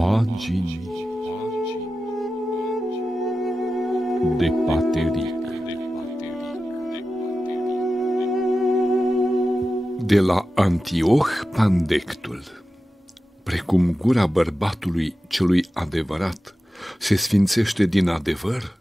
Pagini de pateric De la Antioch Pandectul Precum gura bărbatului celui adevărat se sfințește din adevăr,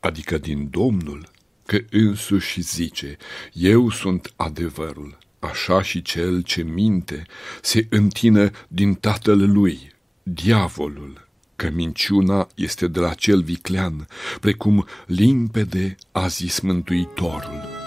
adică din Domnul, că însuși zice, eu sunt adevărul, așa și cel ce minte se întină din tatăl lui, diavolul, că minciuna este de la cel viclean, precum limpede a zis Mântuitorul.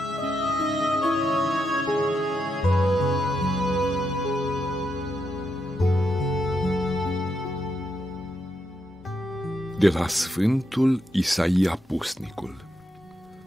De la Sfântul Isaia Pusnicul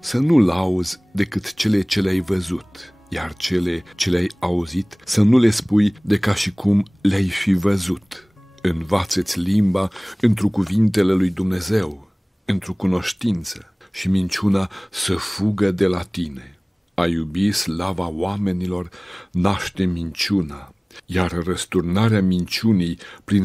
Să nu lauzi decât cele ce le-ai văzut, iar cele ce le-ai auzit să nu le spui de ca și cum le-ai fi văzut. Învață-ți limba într cuvintele lui Dumnezeu, într-o cunoștință și minciuna să fugă de la tine. A iubi slava oamenilor naște minciuna, iar răsturnarea minciunii prin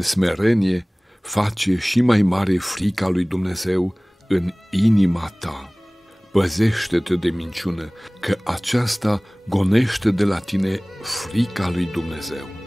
smerenie face și mai mare frica lui Dumnezeu în inima ta. Păzește-te de minciună, că aceasta gonește de la tine frica lui Dumnezeu.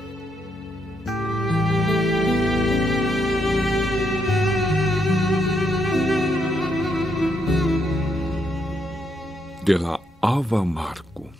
De la Ava Marcu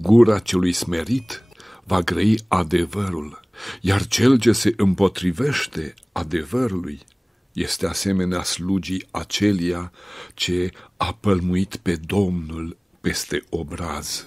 Gura celui smerit va grăi adevărul, iar cel ce se împotrivește adevărului este asemenea slugii acelia ce a pălmuit pe Domnul peste obraz.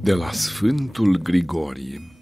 De la Sfântul Grigorie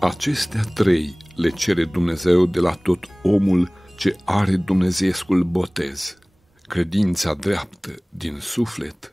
Acestea trei le cere Dumnezeu de la tot omul ce are dumnezeescul botez, credința dreaptă din suflet,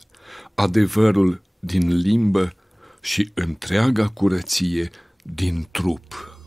adevărul din limbă și întreaga curăție din trup.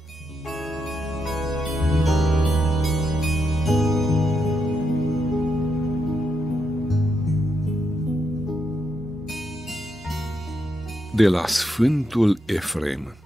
De la Sfântul Efrem,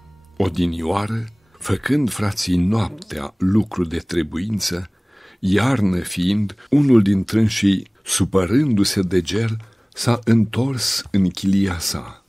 odinioară, făcând frații noaptea lucru de trebuință, iarnă fiind, unul din trânsii, supărându-se de gel, s-a întors în chilia sa,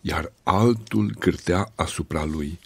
iar altul cârtea asupra lui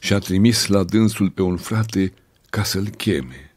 și a trimis la dânsul pe un frate ca să-l cheme.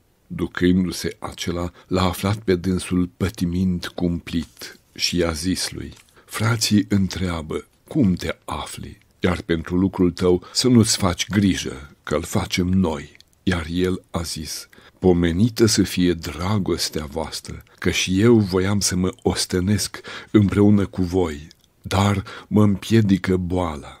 Ducându-se acela, l-a aflat pe dânsul pătimind cumplit și i-a zis lui, Frații întreabă, cum te afli? Iar pentru lucrul tău să nu-ți faci grijă, că-l facem noi. Iar el a zis, pomenită să fie dragostea voastră, că și eu voiam să mă ostenesc împreună cu voi, dar mă împiedică boala.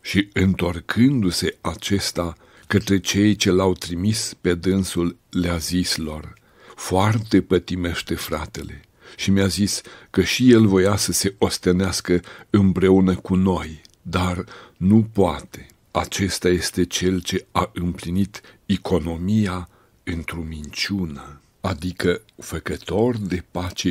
Și întorcându-se acesta către cei ce l-au trimis pe dânsul, le-a zis lor, foarte pătimește fratele, și mi-a zis că și el voia să se ostenească împreună cu noi, dar nu poate. Acesta este cel ce a împlinit economia într-o minciună, adică făcător de pace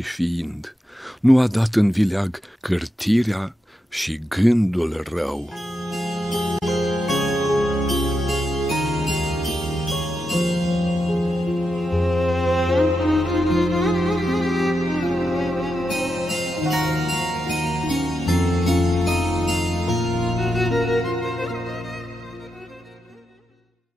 fiind, nu a dat în vileag cârtirea și gândul rău.